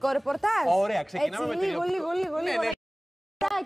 τηλεοπτικό ρεπορτάζ. Ωραία, ξεκινάμε Έτσι, με λίγο, τηλεοπτικό. λίγο, λίγο, Ναι, λίγο. ναι.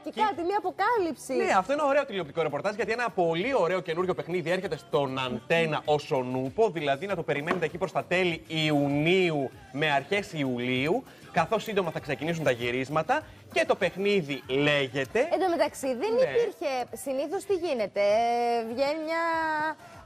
Και κάτι, μια αποκάλυψη. Ναι, αυτό είναι ωραίο τηλεοπτικό ρεπορτάζ γιατί ένα πολύ ωραίο καινούριο παιχνίδι έρχεται στον Αντένα ω Νούπο, δηλαδή να το περιμένετε εκεί προς τα τέλη Ιουνίου με αρχές Ιουλίου, καθώς σύντομα θα ξεκινήσουν τα γυρίσματα και το παιχνίδι λέγεται. Εν τω μεταξύ, δεν Ναι. υπήρχε. Συνήθως τι γίνεται. Ε, βγαίνει μια.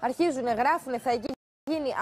Αρχίζουν, γράφουν, θα γίνει.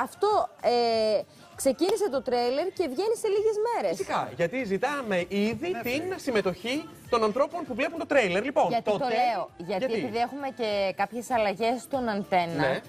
Αυτό ε, ξεκίνησε το τρέλερ και βγαίνει σε λίγες μέρες. Φυσικά, γιατί ζητάμε ήδη την συμμετοχή των ανθρώπων που βλέπουν το τρέιλερ. Λοιπόν, Γιατί το, τε- λέω, γιατί, επειδή έχουμε και κάποιες αλλαγές στον αντένα Ναι.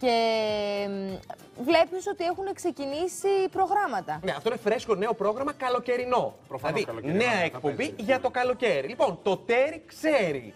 και βλέπεις ότι έχουν ξεκινήσει προγράμματα. Ναι, αυτό είναι φρέσκο νέο πρόγραμμα καλοκαιρινό. Προφανώς δηλαδή, καλοκαιρινό, νέα ναι, θα εκπομπή παίζεις. για το καλοκαίρι. Λοιπόν, το Τέρι ξέρει.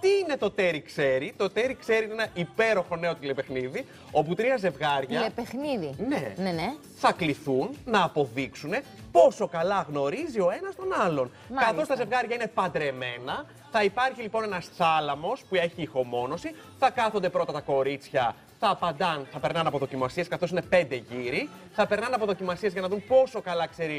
Τι είναι το Τέρι ξέρει; Το Τέρι ξέρει είναι ένα υπέροχο νέο τηλεπαιχνίδι, όπου τρία ζευγάρια Τηλεπαιχνίδι. Ναι. ναι, ναι. θα κληθούν να αποδείξουν πόσο καλά γνωρίζει ο ένας τον άλλον. Μάλιστα. Καθώς τα ζευγάρια είναι παντρεμένα, θα υπάρχει λοιπόν ένας θάλαμος που έχει ηχομόνωση, θα κάθονται πρώτα τα κορίτσια, θα απαντάν, θα περνάνε από δοκιμασίες, καθώς είναι πέντε γύροι. Θα περνάνε από δοκιμασίες για να δουν πόσο καλά ξέρει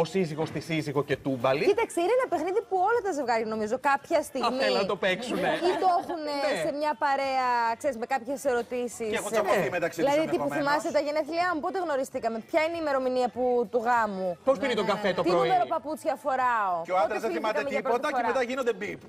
ο σύζυγος τη σύζυγο και τούμπαλη. Κοίταξε, είναι ένα παιχνίδι που όλα τα ζευγάρια νομίζω κάποια στιγμή. Θα θέλουν να το παίξουνε. Ή το έχουν Ναι. σε μια παρέα, ξέρεις, με κάποιες ερωτήσεις. Και έχουν τσακωθεί μεταξύ τους Δηλαδή, τι που ενδεχομένως. θυμάσαι τα γενέθλιά μου, πότε γνωριστήκαμε, ποια είναι η ημερομηνία που, του γάμου; Πώς πίνει τον καφέ το Τι πρωί; νούμερο παπούτσια φοράω; Και ο άντρας πότε δεν θυμάται φιληθήκαμε για τίποτα πρώτη και φορά. μετά γίνονται μπιπ.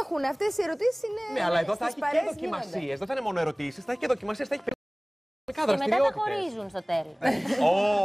Έχουν αυτές οι ερωτήσεις είναι. Ναι, αλλά εδώ θα στις έχει και παρέες δοκιμασίες. Δεν θα είναι μόνο ερωτήσεις, θα έχει και δοκιμασίες, θα έχει Και μετά θα δραστηριότητες. χωρίζουν στο τέλος.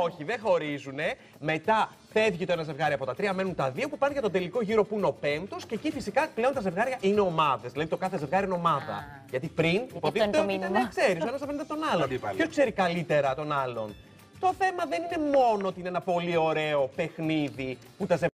Όχι, δεν χωρίζουν. Μετά φεύγει το ένα ζευγάρι από τα τρία, μένουν τα δύο που πάνε για τον τελικό γύρο που είναι ο πέμπτος και εκεί φυσικά πλέον τα ζευγάρια είναι ομάδες. Δηλαδή το κάθε ζευγάρι είναι ομάδα. Γιατί πριν αυτό είναι το ότι μήνυμα. δεν ξέρεις, ο ένας απέναντι τον άλλον. Αντίπαλοι. Ποιο ξέρει καλύτερα τον άλλον. Το θέμα δεν είναι μόνο ότι είναι ένα πολύ ωραίο παιχνίδι που τα ζευγάρια.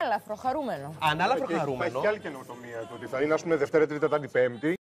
Ανάλαφρο, χαρούμενο. Ανάλαφρο Και έχει- χαρούμενο. Έχει και άλλη καινοτομία. Το ότι θα είναι, ας πούμε, Δευτέρα, Τρίτα, Τετάρτη, Πέμπτη.